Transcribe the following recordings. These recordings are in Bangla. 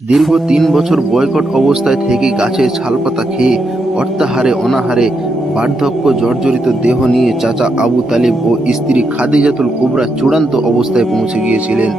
দীর্ঘ তিন বছর বয়কট অবস্থায় থেকে গাছে ছালপাতা খেয়ে অর্থাহারে অনাহারে বার্ধক্য জর্জরিত দেহ নিয়ে চাচা আবু তালিব ও স্ত্রী খাদিজাতুল কুবরা চূড়ান্ত অবস্থায় পৌঁছে গিয়েছিলেন।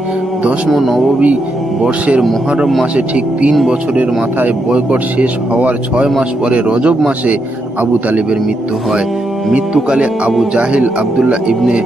দশম নববী বর্ষের মহরম মাসে ঠিক তিন বছরের মাথায় বয়কট শেষ হওয়ার ছয় মাস পরে রজব মাসে আবু তালিবের মৃত্যু হয়। মৃত্যুকালে আবু জাহিল আবদুল্লাহ ইবনে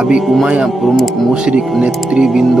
আবি উমায়া প্রমুখ মুশরিক নেতৃবৃন্দ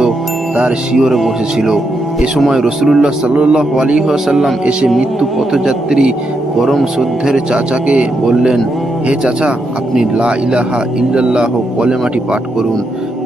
তার শিওরে বসেছিল। এ সময় রসুল্লাহ সাল্লাহ আলিহাসাল্লাম এসে মৃত্যু পথযাত্রী পরম শ্রদ্ধের চাচাকে বললেন, হে চাচা, আপনি লা ইলাহা ইল্লাল্লাহ কলেমাটি পাঠ করুন,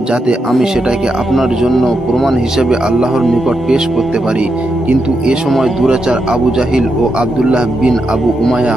যাতে আমি সেটাকে আপনার জন্য প্রমাণ হিসেবে আল্লাহর নিকট পেশ করতে পারি। কিন্তু এ সময় দুরাচার আবু জাহিল ও আবদুল্লাহ বিন আবু উমায়া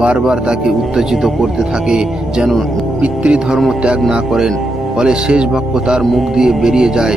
বারবার তাকে উত্তেজিত করতে থাকে, যেন পিতৃধর্ম ত্যাগ না করেন। ফলে শেষ বাক্য তার মুখ দিয়ে বেরিয়ে যায়।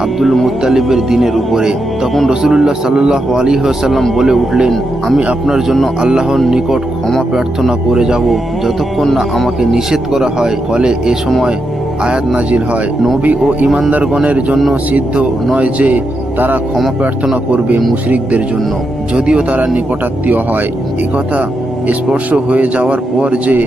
আব্দুল মুত্তালিবের দিনের উপরে। তখন রসুল্লাহ সাল্লাহ আলিহাসাল্লাম বলে উঠলেন, আমি আপনার জন্য আল্লাহর নিকট ক্ষমা প্রার্থনা করে যাব। যতক্ষণ না আমাকে নিষেধ করা হয়, ফলে এ সময় আয়াত নাজিল হয়। নবী ও ইমানদারগণের জন্য সিদ্ধ নয় যে, তারা ক্ষমা প্রার্থনা করবে মুশরিকদের জন্য। যদিও তারা নিকটাত্মীয় হয়। একথা স্পর্শ হয়ে যাওয়ার পর যে,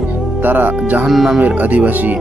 তারা জাহান্নামের আদিবাসী।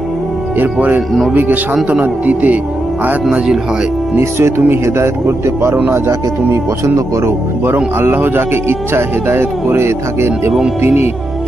এরপরে নবীকে সান্ত্বনা দিতে আয়াত নাজিল হয়। নিশ্চয় তুমি হেদায়েত করতে পারো না যাকে তুমি পছন্দ করো, বরং আল্লাহ যাকে ইচ্ছা হেদায়েত করে থাকেন এবং তিনি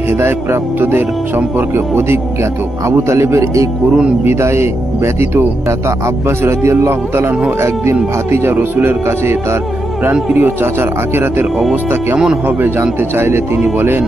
হেদায় প্রাপ্তদের সম্পর্কে অধিক জ্ঞাত। আবু তালিবের এই করুণ বিদায়ে ব্যতীত দাতা আব্বাস রাদিয়াল্লাহ তালানহ একদিন ভাতিজা রসুলের কাছে তার প্রাণপ্রিয় চাচার আখেরাতের অবস্থা কেমন হবে জানতে চাইলে তিনি বলেন,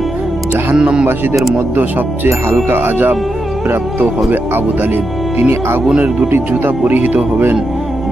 জাহান্নামবাসীদের মধ্যে সবচেয়ে হালকা আজাব প্রাপ্ত হবে আবু তালিব। তিনি আগুনের দুটি জুতা পরিহিত হবেন,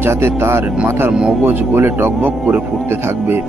যাতে তার মাথার মগজ গলে টকবক করে ফুটতে থাকবে।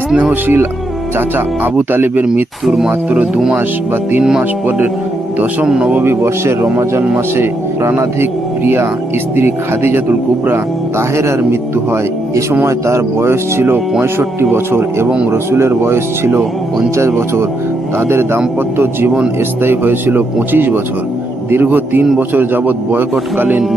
স্নেহশীল চাচা আবু তালিবের মৃত্যুর মাত্র দু মাস বা তিন মাস পরে দশম নবমী বর্ষের রমাজান মাসে প্রাণাধিক প্রিয়া স্ত্রী খাদিজাতুল কুবরা তাহেরার মৃত্যু হয়। এ সময় তার বয়স ছিল পঁয়ষট্টি বছর এবং রসুলের বয়স ছিল পঞ্চাশ বছর। তাদের দাম্পত্য জীবন স্থায়ী হয়েছিল পঁচিশ বছর। দীর্ঘ তিন বছর যাবৎ বয়কটকালীন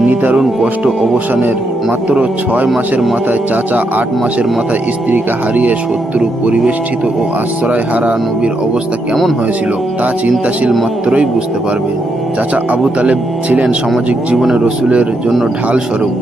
নিদারুণ কষ্ট অবসানের মাত্র ছয় মাসের মাথায় চাচা, আট মাসের মাথায় স্ত্রীকে হারিয়ে শত্রু পরিবেষ্টিত ও আশ্রয় হারা নবীর অবস্থা কেমন হয়েছিল তা চিন্তাশীল মাত্রই বুঝতে পারবে। চাচা আবু তালেব ছিলেন সামাজিক জীবনে রসুলের জন্য ঢাল স্বরূপ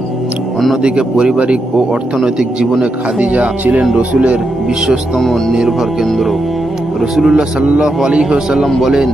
অন্যদিকে পারিবারিক ও অর্থনৈতিক জীবনে খাদিজা ছিলেন রসুলের বিশ্বস্তম নির্ভর কেন্দ্র। রসুল্লাহ সাল্লাহ আলিহাসাল্লাম বলেন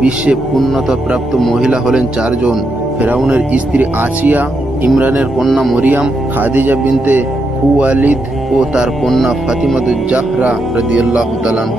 বিশ্বে পূর্ণতা প্রাপ্ত মহিলা হলেন চারজন। ফেরাউনের স্ত্রী আসিয়া, ইমরানের কন্যা মরিয়াম, খাদিজা বিনতে খুয়ালিদ ও তার কন্যা ফাতিমাদুজ্জাহরা রদিয়াল্লাহ তালানহ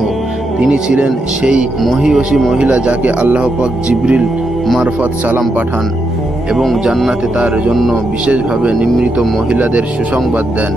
তিনি ছিলেন সেই মহিয়সী মহিলা যাকে আল্লাহ পাক জিবরিল মারফত সালাম পাঠান এবং জান্নাতে তার জন্য বিশেষভাবে নিমৃত মহিলাদের সুসংবাদ দেন।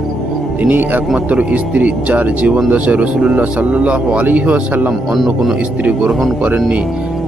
তিনি একমাত্র স্ত্রী যার জীবনদশায় রসুল্লাহ সাল্লাহ আলিহাসাল্লাম অন্য কোনো স্ত্রী গ্রহণ করেননি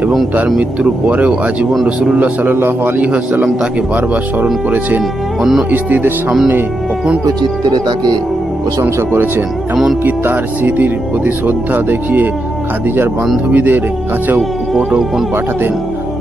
এবং তার মৃত্যুর পরেও আজীবন রসুল্লাহ সাল্লাহ আলিহাসাল্লাম তাকে বারবার স্মরণ করেছেন। অন্য স্ত্রীদের সামনে অকুণ্ঠ চিত্তরে তাকে প্রশংসা করেছেন। এমনকি তার স্মৃতির প্রতি শ্রদ্ধা দেখিয়ে খাদিজার বান্ধবীদের কাছেও উপটৌকন পাঠাতেন।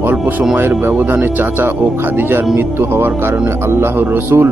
অল্প সময়ের ব্যবধানে চাচা ও খাদিজার মৃত্যু হওয়ার কারণে আল্লাহর রসুল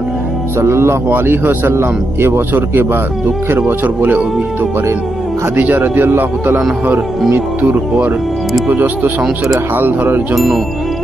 সাল্লাহ আলিহাসাল্লাম এ বছরকে বা দুঃখের বছর বলে অভিহিত করেন। খাদিজা রাদিয়াল্লাহ তালানহর মৃত্যুর পর বিপর্যস্ত সংসারে হাল ধরার জন্য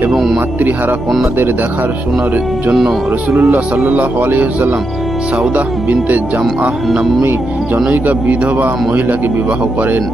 এবং মাতৃহারা কন্যাদের দেখার শোনার জন্য রসুল্লাহ সাল্লাহ আলিহাল্লাম সাউদাহ বিনতে জামআহ নাম্মি জনৈকা বিধবা মহিলাকে বিবাহ করেন।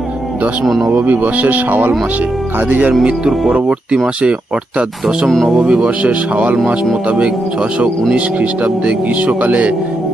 দশম নববী বর্ষের শাওয়াল মাসে। খাদিজার মৃত্যুর পরবর্তী মাসে, অর্থাৎ দশম নববী বর্ষের শাওয়াল মাস মোতাবেক ছশো উনিশ খ্রিস্টাব্দে গ্রীষ্মকালে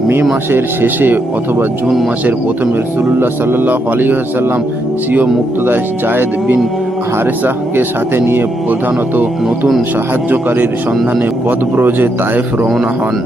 মে মাসের শেষে অথবা জুন মাসের প্রথমে রসুল্লাহ সাল্লাহ আলিহাসাল্লাম সিও মুক্তদাস জায়েদ বিন হারেসাহকে সাথে নিয়ে প্রধানত নতুন সাহায্যকারীর সন্ধানে পদব্রজে তায়েফ রওনা হন,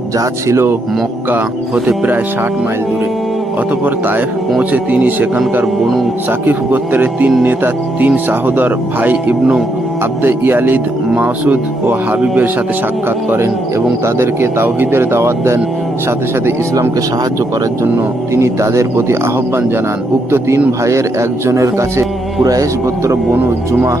যা ছিল মক্কা হতে প্রায় ষাট মাইল দূরে। অতপর তায়েফ পৌঁছে তিনি সেখানকার বনু সাকিফ গোত্রের তিন নেতা, তিন সাহোদর ভাই ইবনু আব্দে ইয়ালিদ মাসুদ ও হাবিবের সাথে সাক্ষাৎ করেন এবং তাদেরকে তাওহিদের দাওয়াত দেন। সাথে সাথে ইসলামকে সাহায্য করার জন্য তিনি তাদের প্রতি আহ্বান জানান। উক্ত তিন ভাইয়ের একজনের কাছে কুরাইশ গোত্র বনু জুমাহ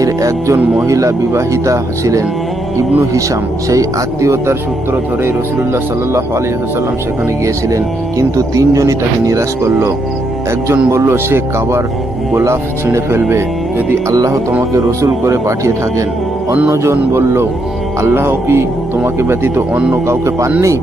এর একজন মহিলা বিবাহিতা ছিলেন, ইবনু হিসাম সেই আত্মীয়তার সূত্র ধরেই রসুল্লাহ সাল্লাহ আলহিহাল্লাম সেখানে গিয়েছিলেন, কিন্তু তিনজনই তাকে নিরাশ করল। একজন বলল, সে কাবার গোলাপ ছিঁড়ে ফেলবে, যদি আল্লাহ তোমাকে রসুল করে পাঠিয়ে থাকেন। অন্যজন বলল, আল্লাহ কি তোমাকে ব্যতীত অন্য কাউকে পাননি,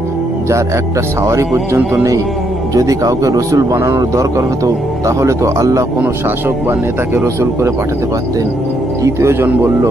যার একটা সাওয়ারি পর্যন্ত নেই? যদি কাউকে রসুল বানানোর দরকার হতো, তাহলে তো আল্লাহ কোনো শাসক বা নেতাকে রসুল করে পাঠাতে পারতেন। তৃতীয় জন বলল,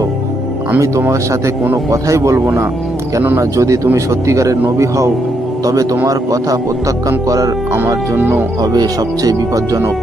আমি তোমার সাথে কোনো কথাই বলব না। কেননা যদি তুমি সত্যিকারের নবী হও, তবে তোমার কথা প্রত্যাখ্যান করার আমার জন্য হবে সবচেয়ে বিপজ্জনক।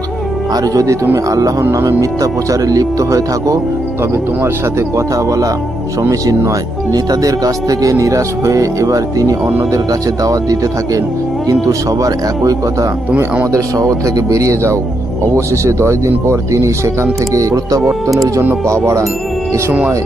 আর যদি তুমি আল্লাহর নামে মিথ্যা প্রচারে লিপ্ত হয়ে থাকো, তবে তোমার সাথে কথা বলা সমীচীন নয়। নেতাদের কাছ থেকে নিরাশ হয়ে এবার তিনি অন্যদের কাছে দাওয়াত দিতে থাকেন। কিন্তু সবার একই কথা, তুমি আমাদের শহর থেকে বেরিয়ে যাও। অবশেষে দশ দিন পর তিনি সেখান থেকে প্রত্যাবর্তনের জন্য পা বাড়ান। এ সময়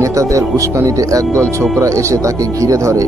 নেতাদের উস্কানিতে একদল ছোকরা এসে তাকে ঘিরে ধরে।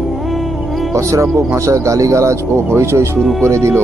অশ্রাব্য ভাষায় গালিগালাজ ও হইচই শুরু করে দিল।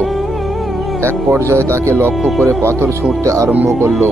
এক পর্যায়ে তাকে লক্ষ্য করে পাথর ছুঁড়তে আরম্ভ করল,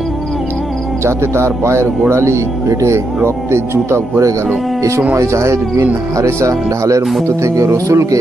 যাতে তার পায়ের গোড়ালি ফেটে রক্তে জুতা ভরে গেল। এ সময় জাহেদ বিন হারেসা ঢালের মতো থেকে রসুলকে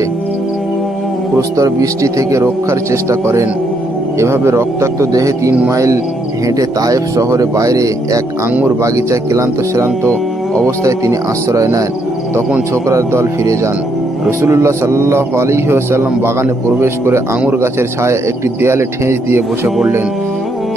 প্রস্তর বৃষ্টি থেকে রক্ষার চেষ্টা করেন। এভাবে রক্তাক্ত দেহে তিন মাইল হেঁটে তায়েফ শহরে বাইরে এক আঙ্গুর বাগিচায় ক্লান্ত শ্রান্ত অবস্থায় তিনি আশ্রয় নেন। তখন ছোকরার দল ফিরে যান। রসুল্লাহ সাল্লাহ আলিহাল্লাম বাগানে প্রবেশ করে আঙুর গাছের ছায়া একটি দেয়ালে ঠেঁচ দিয়ে বসে পড়লেন।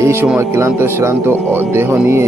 এই সময় ক্লান্ত শ্রান্ত দেহ নিয়ে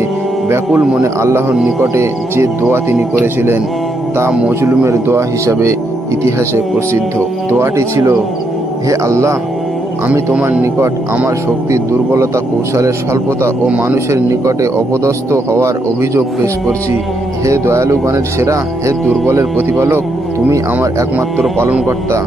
ব্যাকুল মনে আল্লাহর নিকটে যে দোয়া তিনি করেছিলেন, তা মজলুমের দোয়া হিসাবে ইতিহাসে প্রসিদ্ধ। দোয়াটি ছিল, হে আল্লাহ, আমি তোমার নিকট আমার শক্তির দুর্বলতা কৌশলের স্বল্পতা ও মানুষের নিকটে অপদস্থ হওয়ার অভিযোগ পেশ করছি। হে দয়ালুগণের সেরা, হে দুর্বলের প্রতিপালক, তুমি আমার একমাত্র পালনকর্তা।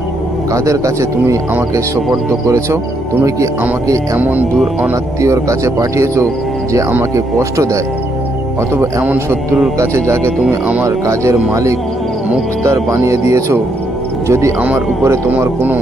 কাদের কাছে তুমি আমাকে সোপর্দ করেছ? তুমি কি আমাকে এমন দূর অনাত্মীয়র কাছে পাঠিয়েছ যে আমাকে কষ্ট দেয়? অথবা এমন শত্রুর কাছে যাকে তুমি আমার কাজের মালিক মুখতার বানিয়ে দিয়েছ। যদি আমার উপরে তোমার কোনো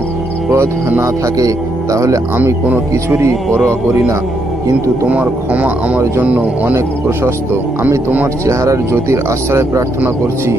ক্রোধ না থাকে, তাহলে আমি কোনো কিছুরই পরোয়া করি না। কিন্তু তোমার ক্ষমা আমার জন্য অনেক প্রশস্ত। আমি তোমার চেহারার জ্যোতির আশ্রয় প্রার্থনা করছি,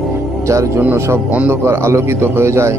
যার জন্য সব অন্ধকার আলোকিত হয়ে যায়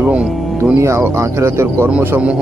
এবং দুনিয়া ও আখেরাতের কর্মসমূহ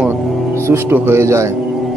সুষ্ঠু হয়ে যায়।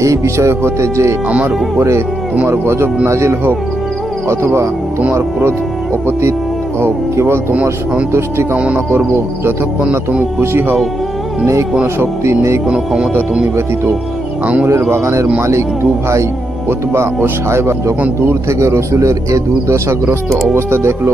এই বিষয় হতে যে আমার উপরে তোমার গজব নাজিল হোক, অথবা তোমার ক্রোধ অপতীত হোক কেবল তোমার সন্তুষ্টি কামনা করব। যতক্ষণ না তুমি খুশি হও, নেই কোনো শক্তি, নেই কোনো ক্ষমতা তুমি ব্যতীত। আঙুরের বাগানের মালিক দু ভাই, ওতবা ও সাহেবা যখন দূর থেকে রসুলের এ দুর্দশাগ্রস্ত অবস্থা দেখল,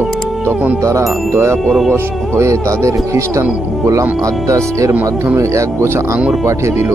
তখন তারা দয়া পরবশ হয়ে তাদের খ্রিস্টান গোলাম আদ্দাস এর মাধ্যমে এক গোছা আঙুর পাঠিয়ে দিল।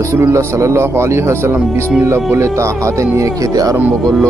রসুলুল্লাহ সাল্লাহ আলী হাসাল্লাম বিসমিল্লা বলে তা হাতে নিয়ে খেতে আরম্ভ করল।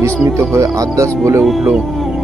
বিস্মিত হয়ে আদ্দাস বলে উঠল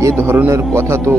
এ ধরনের কথা তো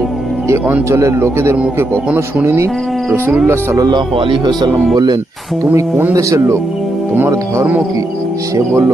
এ অঞ্চলের লোকেদের মুখে কখনো শুনিনি? রসুলুল্লাহ সাল্লাহ আলী হাসাল্লাম বললেন, তুমি কোন দেশের লোক? তোমার ধর্ম কি? সে বলল,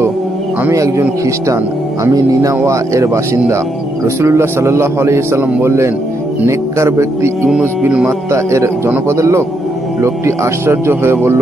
আমি একজন খ্রিস্টান, আমি নিনাওয়া এর বাসিন্দা। রসুলুল্লাহ সাল্লাহ আলহিসাল্লাম বললেন, নেককার ব্যক্তি ইউনুস বিন মাত্তা এর জনপদের লোক? লোকটি আশ্চর্য হয়ে বলল,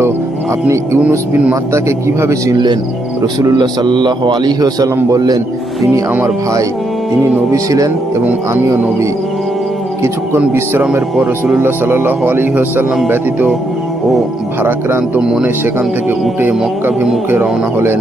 আপনি ইউনুস বিন মাত্তাকে কীভাবে চিনলেন? রসুলুল্লাহ সাল্লাহ আলিহাসাল্লাম বললেন, তিনি আমার ভাই। তিনি নবী ছিলেন এবং আমিও নবী। কিছুক্ষণ বিশ্রামের পর রসুলুল্লাহ সাল্লাহ আলিহাসাল্লাম ব্যতীত ও ভারাক্রান্ত মনে সেখান থেকে উঠে মক্কাভিমুখে রওনা হলেন।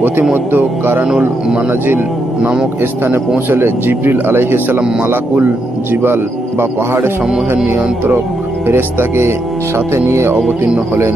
প্রতিমধ্য কারানুল মানাজিল নামক স্থানে পৌঁছলে জিবরিল আলাইহিসাল্লাম মালাকুল জিবাল বা পাহাড়ের সমূহের নিয়ন্ত্রক ফেরেস্তাকে সাথে নিয়ে অবতীর্ণ হলেন।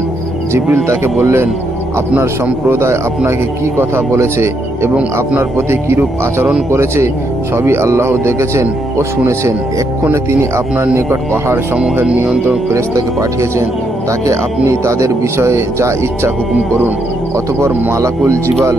জিবরিল তাকে বললেন, আপনার সম্প্রদায় আপনাকে কি কথা বলেছে? এবং আপনার প্রতি কিরূপ আচরণ করেছে, সবই আল্লাহ দেখেছেন ও শুনেছেন। এক্ষণে তিনি আপনার নিকট পাহাড় সমূহের নিয়ন্ত্রণ ফেরেস্তাকে পাঠিয়েছেন। তাকে আপনি তাদের বিষয়ে যা ইচ্ছা হুকুম করুন। অতপর মালাকুল জিবাল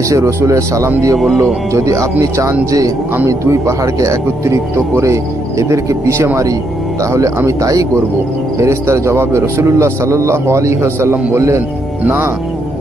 এসে রসুলের সালাম দিয়ে বলল, যদি আপনি চান যে আমি দুই পাহাড়কে একত্রিত করে এদেরকে পিষে মারি, তাহলে আমি তাই করব। ফেরেস্তার জবাবে রসুল্লাহ সাল্লাহ আলী সাল্লাম বললেন, না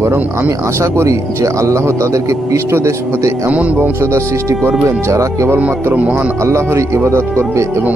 বরং আমি আশা করি যে আল্লাহ তাদেরকে পৃষ্ঠদেশ হতে এমন বংশধর সৃষ্টি করবেন যারা কেবলমাত্র মহান আল্লাহরই ইবাদত করবে এবং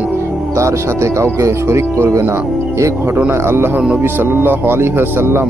তার সাথে কাউকে শরিক করবে না। এ ঘটনায় আল্লাহর নবী সাল্লাহ আলী সাল্লাম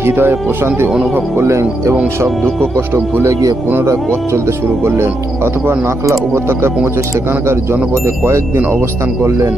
হৃদয়ে প্রশান্তি অনুভব করলেন এবং সব দুঃখ কষ্ট ভুলে গিয়ে পুনরায় পথ চলতে শুরু করলেন। অথবা নাখলা উপত্যকায় পৌঁছে সেখানকার জনপদে কয়েকদিন অবস্থান করলেন।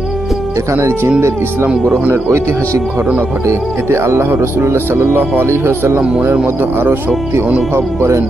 এখানের জিনদের ইসলাম গ্রহণের ঐতিহাসিক ঘটনা ঘটে। এতে আল্লাহ রসুল্লাহ সাল্লাহ আলী সাল্লাম মনের মধ্যে আরও শক্তি অনুভব করেন।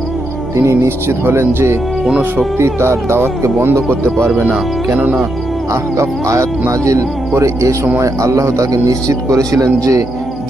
তিনি নিশ্চিত হলেন যে কোনো শক্তি তার দাওয়াতকে বন্ধ করতে পারবে না। কেননা আহকাফ আয়াত নাজিল করে এ সময় আল্লাহ তাকে নিশ্চিত করেছিলেন যে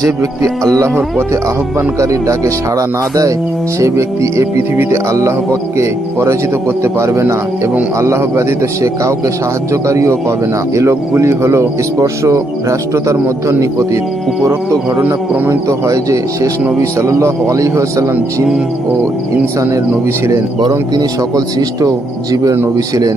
যে ব্যক্তি আল্লাহর পথে আহ্বানকারীর ডাকে সাড়া না দেয় সেই ব্যক্তি এ পৃথিবীতে আল্লাহ পাককে পরাজিত করতে পারবে না এবং আল্লাহ ব্যতীত সে কাউকে সাহায্যকারীও পাবে না। এ লোকগুলি হল স্পর্শ ভ্রাষ্টতার মধ্যে নিপতিত। উপরোক্ত ঘটনা প্রমাণিত হয় যে শেষ নবী সাল্লাহ আলী সাল্লাম জিন ও ইনসানের নবী ছিলেন, বরং তিনি সকল সৃষ্ট জীবের নবী ছিলেন।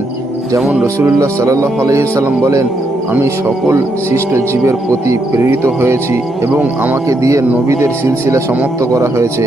যেমন রসুল্লাহ সাল্লাহ আলহিসাল্লাম বলেন আমি সকল সৃষ্ট জীবের প্রতি প্রেরিত হয়েছি এবং আমাকে দিয়ে নবীদের সিলসিলা সমাপ্ত করা হয়েছে।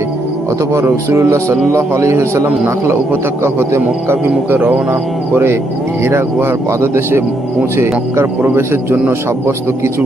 অতপর রসুল্লাহ সাল্লাহ আলহিহাল্লাম নাখলা উপত্যকা হতে মক্কাভিমুখে রওনা করে হীরা গুহার পাদদেশে পৌঁছে মক্কার প্রবেশের জন্য সাব্যস্ত কিছু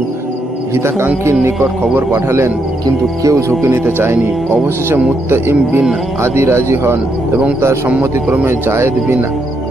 হিতাকাঙ্ক্ষীর নিকট খবর পাঠালেন, কিন্তু কেউ ঝুঁকি নিতে চায়নি। অবশেষে মুত্তাইম বিন আদি রাজি হন এবং তার সম্মতিক্রমে জায়েদ বিন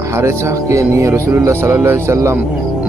হারেসাহকে নিয়ে রসুল্লাহ সাল্লাহ সাল্লাম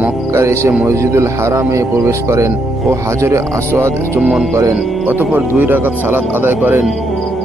মক্কার এসে মসজিদুল হারামে প্রবেশ করেন ও হাজরে আসওয়াদ চুম্বন করেন, অতপর দুই রাকাত সালাত আদায় করেন।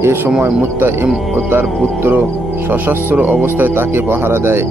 এ সময় মুত্তাইম ও তার পুত্র সশস্ত্র অবস্থায় তাকে পাহারা দেয়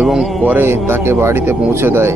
এবং পরে তাকে বাড়িতে পৌঁছে দেয়।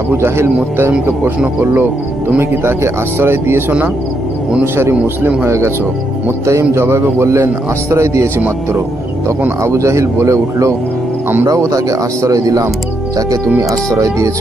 আবু জাহিল মুত্তাইমকে প্রশ্ন করল, তুমি কি তাকে আশ্রয় দিয়েছ না? অনুসারী, মুসলিম হয়ে গেছ। মুত্তাইম জবাবে বললেন, আশ্রয় দিয়েছি মাত্র। তখন আবু জাহিল বলে উঠল, আমরাও তাকে আশ্রয় দিলাম। যাকে তুমি আশ্রয় দিয়েছ।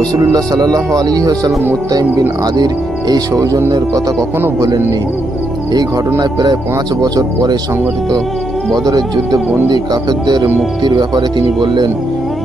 রসুল্লাহ সাল্লাহ আলী সাল্লাম মুত্তাইম বিন আদির এই সৌজন্যের কথা কখনো ভোলেননি। এই ঘটনায় প্রায় পাঁচ বছর পরে সংঘটিত বদরের যুদ্ধে বন্দি কাফেরদের মুক্তির ব্যাপারে তিনি বললেন,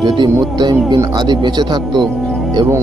যদি মুত্তাইম বিন আদি বেঁচে থাকতো এবং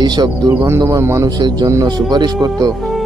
এইসব দুর্গন্ধময় মানুষের জন্য সুপারিশ করত,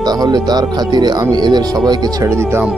তাহলে তার খাতিরে আমি এদের সবাইকে ছেড়ে দিতাম।